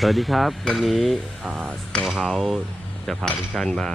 สวัสดีครับ วันนี้สโตเฮาส์จะพาทุกท่านมา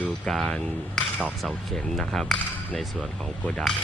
ดูการตอกเสาเข็มนะครับ ในส่วนของโกดัง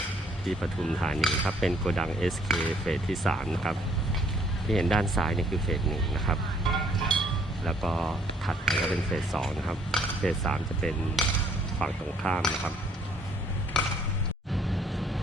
ที่ปทุมธานีครับ เป็นโกดัง SK เฟสที่ 3 นะครับ ที่เห็นด้านซ้ายนี่คือเฟสหนึ่งนะครับ แล้วก็ถัดไปก็เป็นเฟสสองนะครับ เฟสสามจะเป็นฝั่งตรงข้ามนะครับ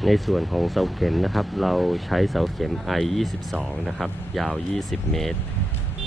ในส่วนของเสาเข็มนะครับ เราใช้เสาเข็ม I 22 นะครับ ยาว 20 เมตร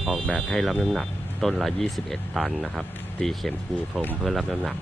ออกแบบให้รับน้ำหนักต้นละ 21 ตันนะครับ ตีเข็มปูพรมเพื่อรับน้ำหนัก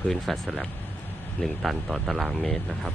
พื้นแฟลตสลับ1 ตันต่อตารางเมตรนะครับ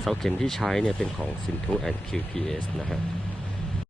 เสาเข็มที่ใช้เนี่ยเป็นของ Sintu and QPS นะฮะ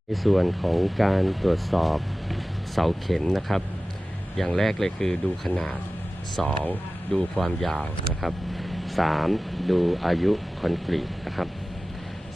ในส่วนของการตรวจสอบเสาเข็มนะครับ อย่างแรกเลยคือดูขนาด 2 ดูความยาวนะครับ 3. ดูอายุคอนกรีตนะครับ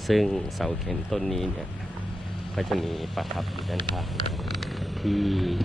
ซึ่งเสาเข็มต้นนี้เนี่ย ก็จะมีประทับอยู่ด้านข้างนะครับที่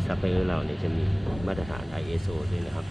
สเปรเราเนี่ยจะมีมาตรฐาน ISO ด้วยนะครับ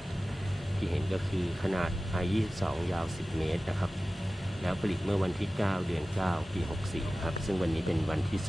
ที่เห็นก็คือขนาด I22 ยาว 10 เมตรนะครับ แล้วผลิตเมื่อวันที่ 9 เดือน 9 ปี 64 ครับ ซึ่งวันนี้เป็นวันที่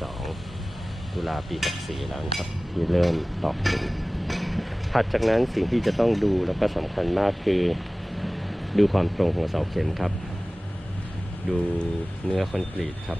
2 ตุลาปี 64 แล้วนะครับ ที่เริ่มตอกถึงถัดจากนั้นสิ่งที่จะต้องดูแล้วก็สำคัญมากคือ ดูความตรงของเสาเข็มครับ ดูเนื้อคอนกรีตครับ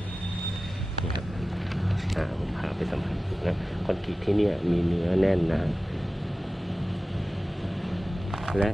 นี่ครับ อ่าผมพาไปสัมผัสนะคอนกรีตที่เนี่ยมีเนื้อแน่นนะ และ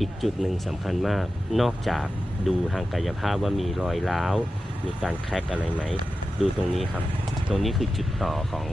อีกจุดหนึ่งสำคัญมาก นอกจากดูทางกายภาพว่ามีรอยร้าว มีการแครกอะไรไหม ดูตรงนี้ครับ ตรงนี้คือจุดต่อของ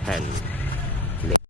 แผ่นเหล็ก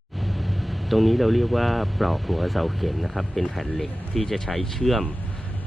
ตรงนี้เราเรียกว่าปลอกหัวเสาเข็มนะครับ เป็นแผ่นเหล็กที่จะใช้เชื่อม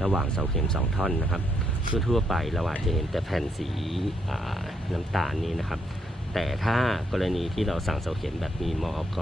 ระหว่างเสาเข็มสองท่อนนะครับ ทั่วๆไปเราอาจจะเห็นแต่แผ่นสีน้ำตาลนี้นะครับ แต่ถ้ากรณีที่เราสั่งเสาเข็มแบบมีมอก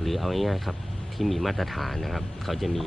หรือเอาง่ายๆครับที่มีมาตรฐานนะครับ เขาจะมี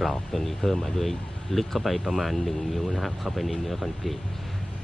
ปลอกตัวนี้เพิ่มมาด้วยลึกเข้าไปประมาณ 1 นิ้วนะครับ เข้าไปในเนื้อคอนกรีต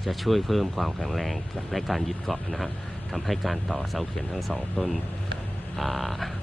จะช่วยเพิ่มความแข็งแรงและการยึดเกาะนะฮะทำให้การต่อเสาเข็มทั้งสองต้น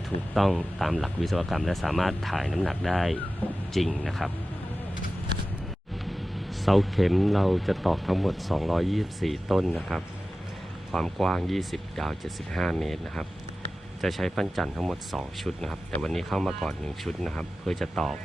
ถูกต้องตามหลักวิศวกรรม และสามารถถ่ายน้ำหนักได้จริงนะครับ เสาเข็มเราจะตอกทั้งหมด 224 ต้นนะครับ ความกว้าง 20 ยาว 75 เมตรนะครับ จะใช้ปั้นจันท์ทั้งหมด 2 ชุดนะครับ แต่วันนี้เข้ามาก่อน 1 ชุดนะครับ เพื่อจะตอก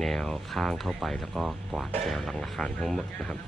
แนวข้างเข้าไปแล้วก็กวาดแนวหลังอาคารทั้งหมดนะครับ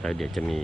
แล้วเดี๋ยวจะมี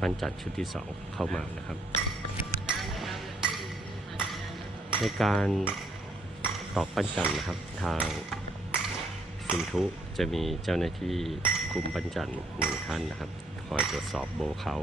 ปั้นจันท์ชุดที่ 2 เข้ามานะครับ ในการตอกปั้นจันทร์นะครับทาง สินทุจะมีเจ้าหน้าที่คุมปั้นจันหนึ่งท่านนะครับ คอยตรวจสอบโบเขา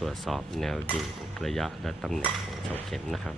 ตรวจสอบแนวดิ่งระยะและตำแหน่งของเสาเข็มนะครับ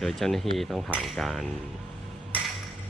โดยเจ้าหน้าที่ต้องผ่านการ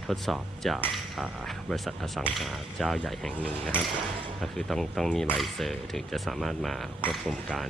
ทดสอบจากบริษัทอสังหาเจ้าใหญ่แห่งหนึ่งนะครับ ก็คือต้องต้องมีใบเซอร์ถึงจะสามารถมาควบคุมการ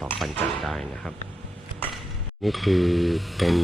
ตอกปั้นจันได้นะครับ นี่คือเป็น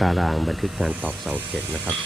ตารางบันทึกการตอกเสาเข็มนะครับ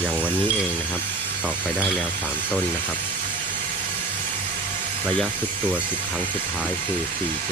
อย่างวันนี้เองนะครับ ตอกไปได้แล้ว3 ต้นนะครับ ระยะสุดตัว 10 ครั้งสุดท้ายคือ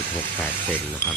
4.68 เซนนะครับ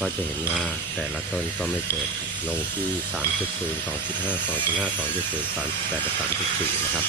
ก็จะเห็นว่าแต่ละต้นก็ไม่เกิดลงที่ 3.0 2.5 2.5 2.0 3.8 3.4 นะครับ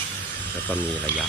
แล้วก็มีระยะ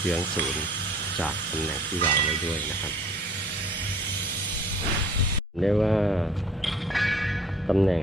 เยื้องศูนย์จากตำแหน่งที่วางไว้ด้วยนะครับเรียกว่าตำแหน่ง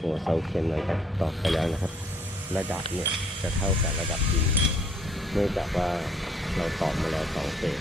หัวเสาเข็มหลังจากตอกไปแล้วนะครับ ระดับเนี่ยจะเท่ากับระดับดิน เนื่องจากว่าเราตอกมาแล้วสองเฟส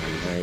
ทำให้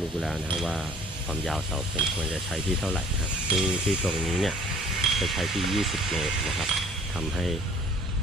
รู้แล้วนะว่าความยาวเสาเข็มควรจะใช้ที่เท่าไหร่นะครับ ซึ่งที่ตรงนี้เนี่ยจะใช้ที่ 20 เมตรนะครับทำให้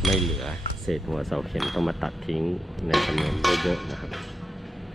ไม่เหลือเศษหัวเสาเข็มต้องมาตัดทิ้งในจำนวนเยอะๆนะครับ